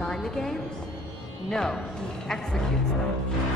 design the games? No, he executes them.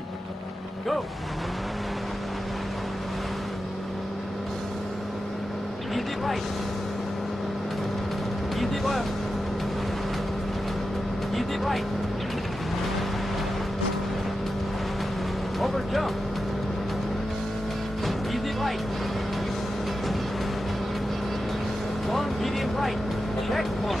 Medium right. Check one.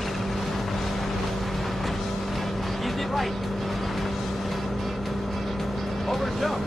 Easy right. Over jump.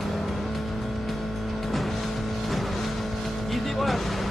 Easy left.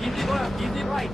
Easy left, easy right.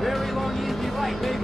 Very long, easy right, baby.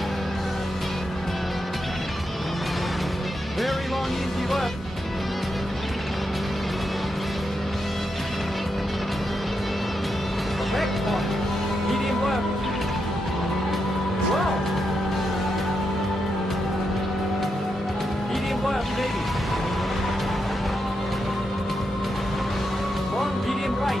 Medium right.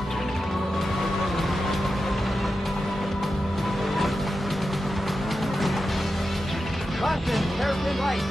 Caution, hairpin right.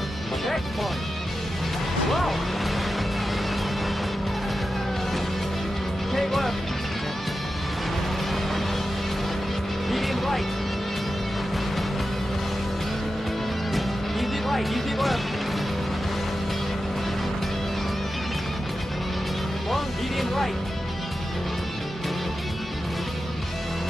Checkpoint. Wow.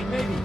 right, maybe.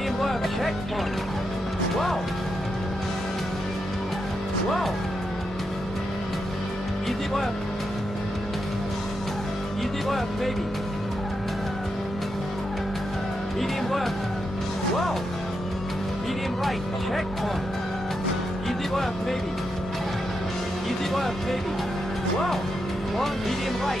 Long, medium, right.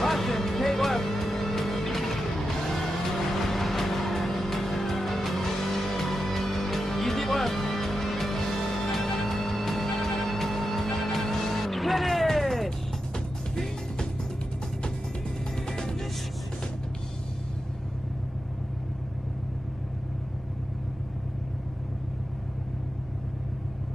Caution, take left.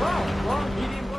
Wow, long medium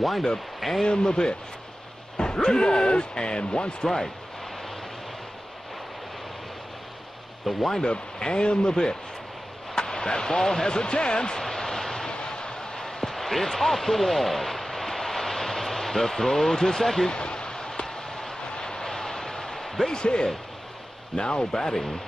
windup and the pitch. Two balls and one strike. The windup and the pitch. That ball has a chance. It's off the wall. The throw to second. Base hit. Now batting,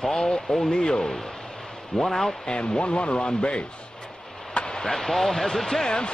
Paul O'Neill. One out and one runner on base. That ball has a chance.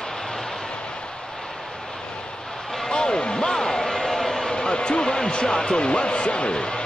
My! A two-run shot to left center.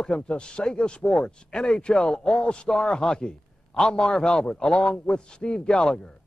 Welcome to Sega Sports NHL All-Star Hockey. I'm Marv Albert, along with Steve Gallagher.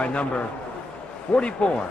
By number 44,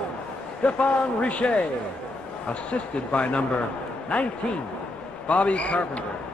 Stéphane Richer. Assisted by number 19, Bobby Carpenter.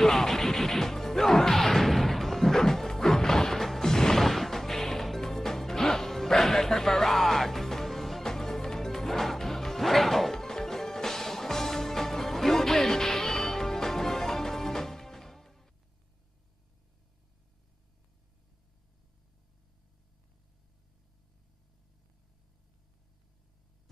Tornado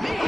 me,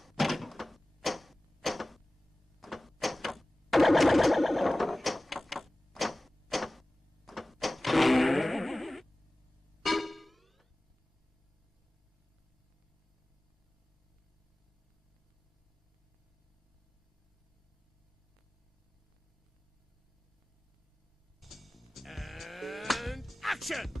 action!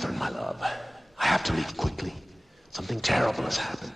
Catherine, my love. I have to leave quickly. Something terrible has happened.